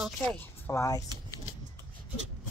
Okay, flies.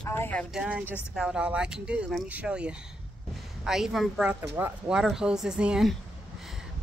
I have done just about all I can do. Let me show you. I even brought the water hoses in,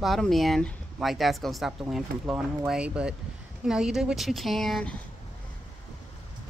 bottom in. Like that's gonna stop the wind from blowing away. But you know, you do what you can.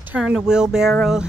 Turn the wheelbarrow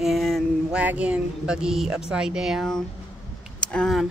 and wagon, buggy upside down. Um,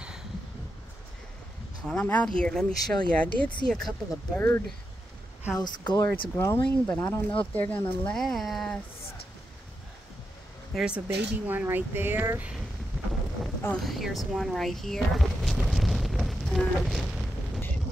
while I'm out here, let me show you. I did see a couple of bird house gourds growing, but I don't know if they're gonna last. There's a baby one right there. Oh, here's one right here. Uh,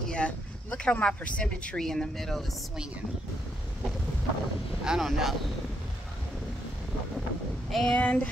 yeah, look how my persimmon tree in the middle is swinging. I don't know. And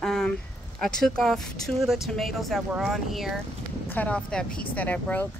um, I took off two of the tomatoes that were on here, cut off that piece that I broke.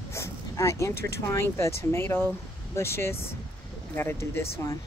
I intertwined the tomato bushes. I gotta do this one.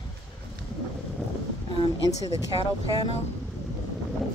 Um, into the cattle panel.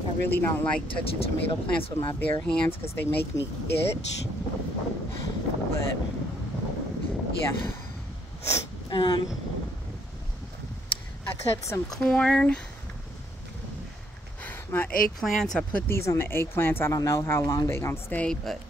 I really don't like touching tomato plants with my bare hands because they make me itch. But yeah. Um, I cut some corn. My eggplants, I put these on the eggplants. I don't know how long they're gonna stay, but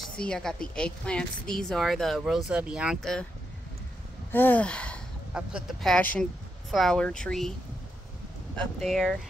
see I got the eggplants. These are the Rosa Bianca. I put the passion flower tree up there.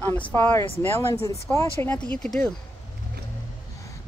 Um, as far as melons and squash, ain't nothing you could do.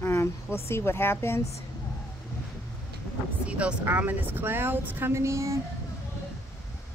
Um, we'll see what happens. See those ominous clouds coming in?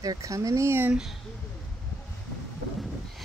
They're coming in.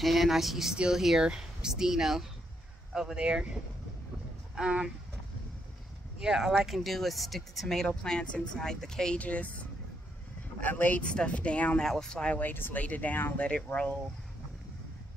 And I you still hear Stino over there. Um, yeah, all I can do is stick the tomato plants inside the cages. I laid stuff down that would fly away. Just laid it down, let it roll.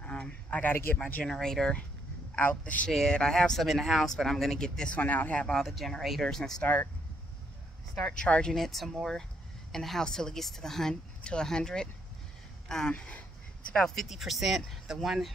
Um, I got to get my generator out the shed. I have some in the house, but I'm going to get this one out, have all the generators and start start charging it some more in the house till it gets to the hun to 100. Um, it's about 50%. The one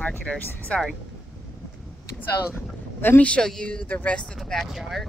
telemarketers, sorry. So let me show you the rest of the backyard.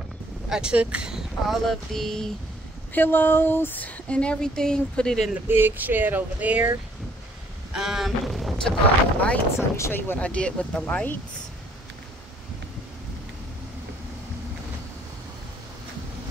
I took all of the pillows and everything, put it in the big shed over there. Um, took all the lights. Let me show you what I did with the lights.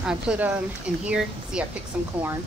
I put them in here. See, I picked some corn.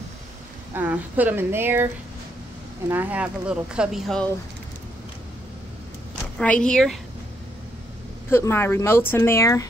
Uh, put them in there. And I have a little cubby hole right here. Put my remotes in there.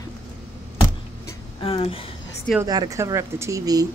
Um, still got to cover up the TV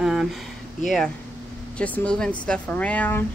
um, yeah, just moving stuff around.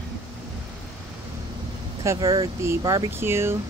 Cover the barbecue.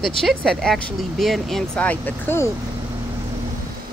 The chicks had actually been inside the coop.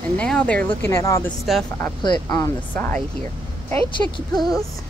And now they're looking at all the stuff I put on the side here. Hey, chickie poos.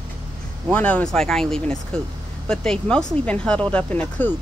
One of them is like, I ain't leaving this coop. But they've mostly been huddled up in the coop.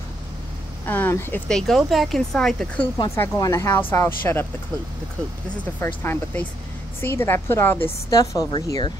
Um, if they go back inside the coop, once I go in the house, I'll shut up the coop. The coop. This is the first time, but they see that I put all this stuff over here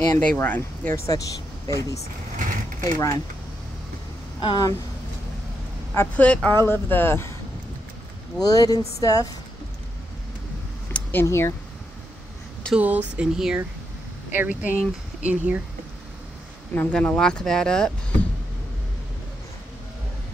and they run they're such babies they run um, I put all of the wood and stuff in here tools in here everything in here and I'm gonna lock that up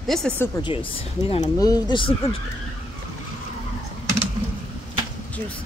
this is super juice we're gonna move the super juice.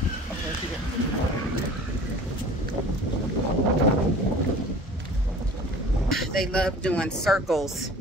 They love doing circles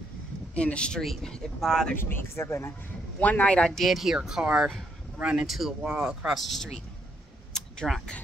in the street. It bothers me because they're gonna. One night I did hear a car run into a wall across the street, drunk.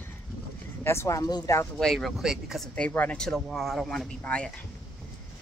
That's why I moved out the way real quick because if they run into the wall, I don't want to be by it.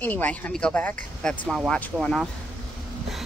Anyway, let me go back. That's my watch going off.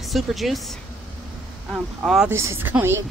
Super juice. Um, all this is clean.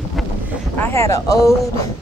I had an old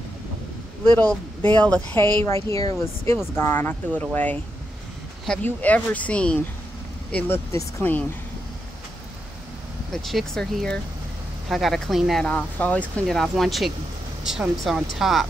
little bale of hay right here. It was it was gone. I threw it away. Have you ever seen it look this clean? The chicks are here. I gotta clean that off. I always clean it off. One chick jumps on top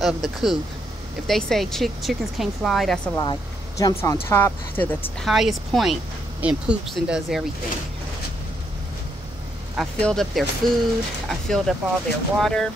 of the coop. If they say chick chickens can't fly, that's a lie. Jumps on top to the highest point and poops and does everything. I filled up their food. I filled up all their water.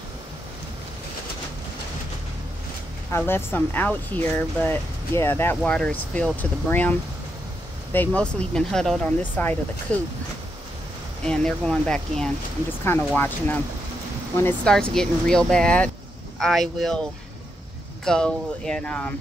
I left some out here, but yeah, that water is filled to the brim. They've mostly been huddled on this side of the coop and they're going back in. I'm just kind of watching them. When it starts getting real bad, I will go and um,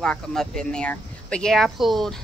lock them up in there. But yeah, I pulled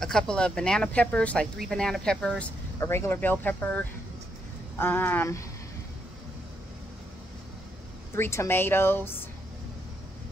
a couple of banana peppers, like three banana peppers, a regular bell pepper, um, three tomatoes,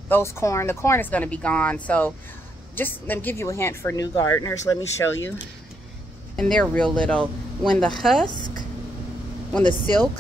those corn. The corn is going to be gone. So just let me give you a hint for new gardeners. Let me show you. And they're real little. When the husk, when the silk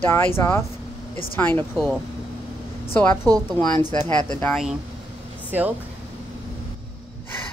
dies off, it's time to pull. So I pulled the ones that had the dying silk.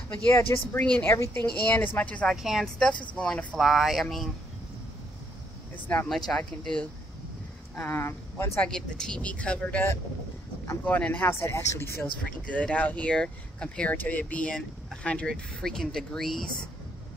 But yeah, just bringing everything in as much as I can. Stuff is going to fly. I mean, it's not much I can do. Um, once I get the TV covered up, I'm going in a house that actually feels pretty good out here compared to it being 100 freaking degrees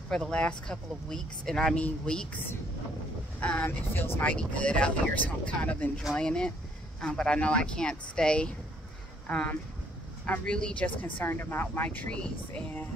for the last couple of weeks. And I mean weeks. Um, it feels mighty good out here, so I'm kind of enjoying it. Um, but I know I can't stay. Um, I'm really just concerned about my trees and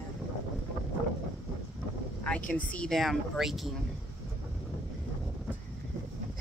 I can see them breaking.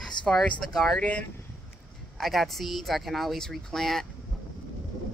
As far as the garden, I got seeds I can always replant.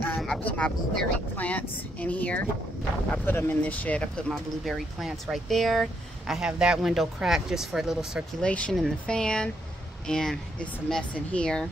Um, I put my blueberry plants in here. I put them in this shed. I put my blueberry plants right there. I have that window cracked just for a little circulation in the fan. And it's a mess in here.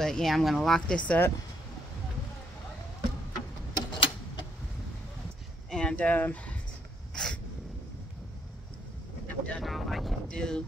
But yeah, I'm to lock this up. And um, I've done all I can do.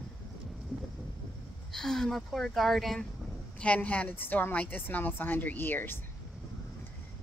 my poor garden hadn't had a storm like this in almost 100 years.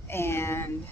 And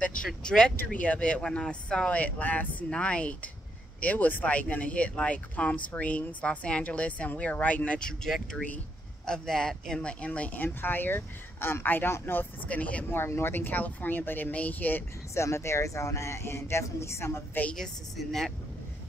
the trajectory of it when I saw it last night, it was like going to hit like Palm Springs, Los Angeles, and we're right in the trajectory of that inland, inland empire. Um, I don't know if it's going to hit more of Northern California, but it may hit some of Arizona and definitely some of Vegas. It's in that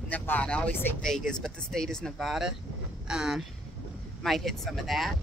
Nevada. I always say Vegas, but the state is Nevada. Um, might hit some of that.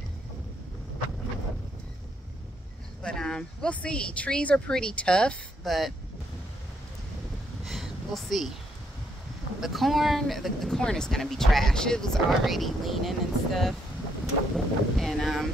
But um, we'll see. Trees are pretty tough, but we'll see. The corn, the, the corn is going to be trash. It was already leaning and stuff. And um,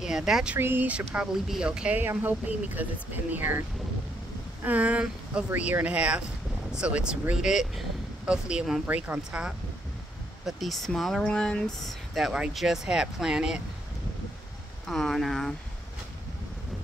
yeah, that tree should probably be okay, I'm hoping, because it's been there um, over a year and a half. So it's rooted. Hopefully it won't break on top. But these smaller ones that I just had planted on uh,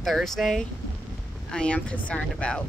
Thursday, I am concerned about.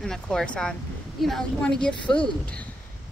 And of course, I, you know, you want to get food.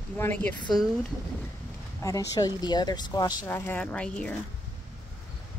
You want to get food. I didn't show you the other squash that I had right here.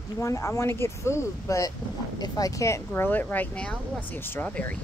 You want, I want to get food, but if I can't grow it right now, oh, I see a strawberry.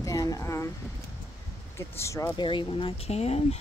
Then um, get the strawberry when I can.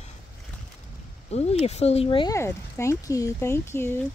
Ooh, you're fully red. Thank you, thank you.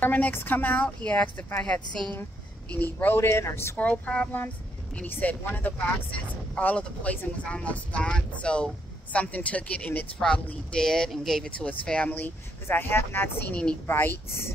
Terminix come out. He asked if I had seen any rodent or squirrel problems. And he said one of the boxes, all of the poison was almost gone. So something took it and it's probably dead and gave it to its family. Because I have not seen any bites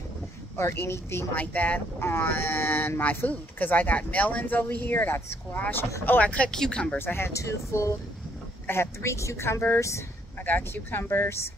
or anything like that on my food. Because I got melons over here. I got squash. Oh, I cut cucumbers. I had two full I had three cucumbers. I got cucumbers.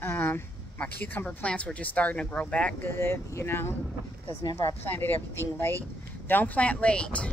Um, my cucumber plants were just starting to grow back good, you know, because remember I planted everything late. Don't plant late.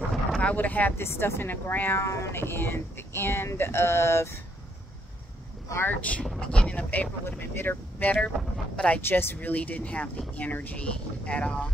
I would have had this stuff in the ground in the end of March, beginning of April would have been better, better, but I just really didn't have the energy at all.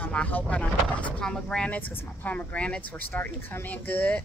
Um, I hope I don't lose pomegranates because my pomegranates were starting to come in good.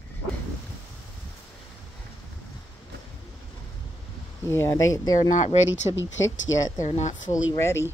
Yeah, they, they're not ready to be picked yet. They're not fully ready.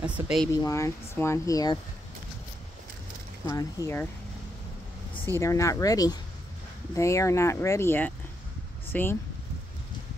That's a baby one. It's one here. One here. See, they're not ready. They are not ready yet. See?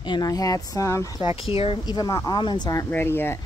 And I had some back here. Even my almonds aren't ready yet.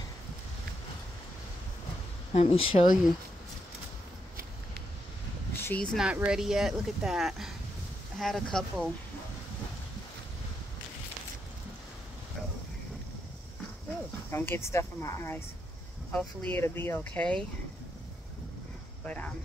Let me show you. She's not ready yet. Look at that. I had a couple. Ooh, don't get stuff in my eyes. Hopefully it'll be okay. But um,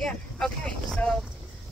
yeah, okay. So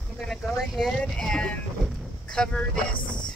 I'm gonna go ahead and cover this,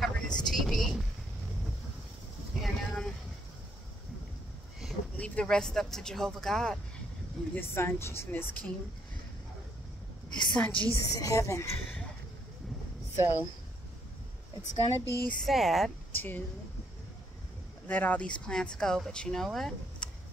cover this TV, and um, leave the rest up to Jehovah God and His Son, Jesus, and His King, His Son Jesus in heaven. So it's gonna be sad to let all these plants go, but you know what?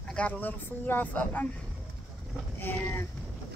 I got a little food off of them, and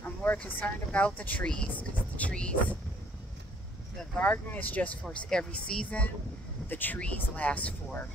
I'm more concerned about the trees because the trees, the garden is just for every season. The trees last for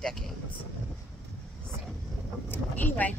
decades. So, anyway,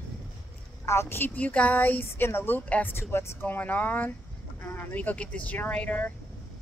I'll keep you guys in the loop as to what's going on. Um, let me go get this generator,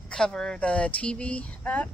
cover the TV up,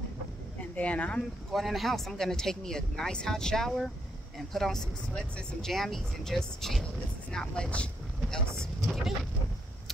and then I'm going in the house. I'm going to take me a nice hot shower and put on some sweats and some jammies and just chill. This is not much else you do.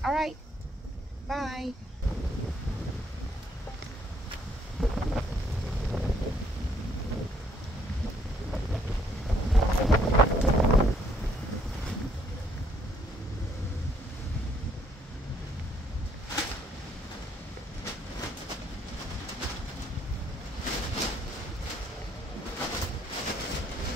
All right. Bye.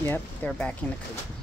Yep, they're back in the coop.